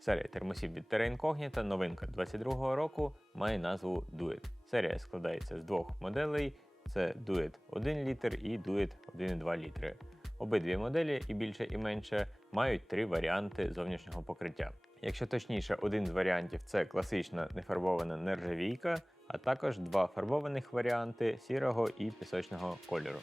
Серія термосів від Terra Incognita, новинка 22-го року, має назву Duet. Серія складається з двох моделей: це Duet 1 літр і Duet 1,2 літри. Обидві моделі, і більше, і менше, мають три варіанти зовнішнього покриття. Якщо точніше, один з варіантів це класична нефарбована нержавійка, а також два фарбованих варіанти сірого і пісочного кольору.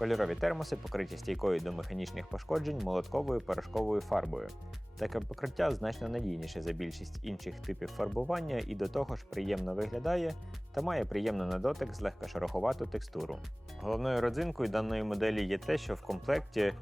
Кольорові термоси покриті стійкою до механічних пошкоджень молотковою порошковою фарбою. Таке покриття значно надійніше за більшість інших типів фарбування і до того ж приємно виглядає та має приємно на дотик злегка шероховату текстуру. Головною родзинкою даної моделі є те, що в комплекті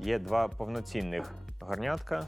є два повноцінних горнятка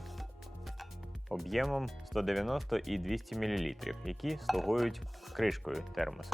об'ємом 190 і 200 мл, які слугують кришкою термоса.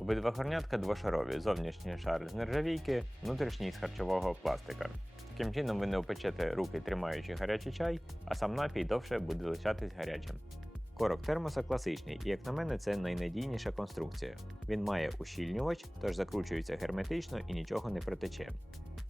Обидва горнятка двошарові, зовнішній шар з нержавійки, внутрішній з харчового пластика. Таким чином ви не опечете руки, тримаючи гарячий чай, а сам напій довше буде лишатись гарячим. Корок термоса класичний, і як на мене, це найнадійніша конструкція. Він має ущільнювач, тож закручується герметично і нічого не протече.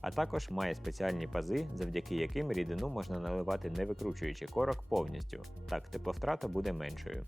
А також має спеціальні пази, завдяки яким рідину можна наливати не викручуючи корок повністю, так тепловтрата буде меншою.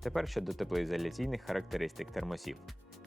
Тепер щодо теплоізоляційних характеристик термосів.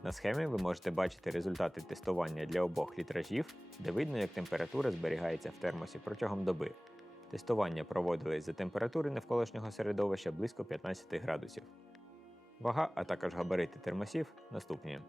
На схемі ви можете бачити результати тестування для обох літражів, де видно, як температура зберігається в термосі протягом доби. Тестування проводились за температури навколишнього середовища близько 15 градусів. Вага, а також габарити термосів наступні.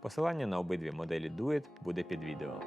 Посилання на обидві моделі Duet буде під відео.